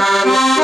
Música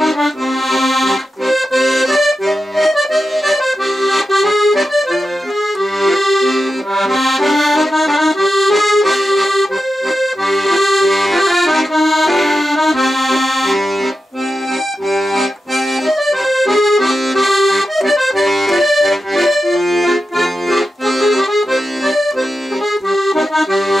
Música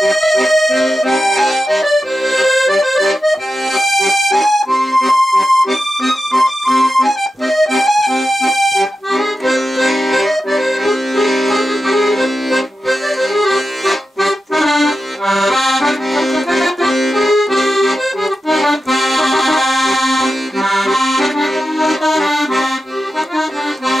Bye.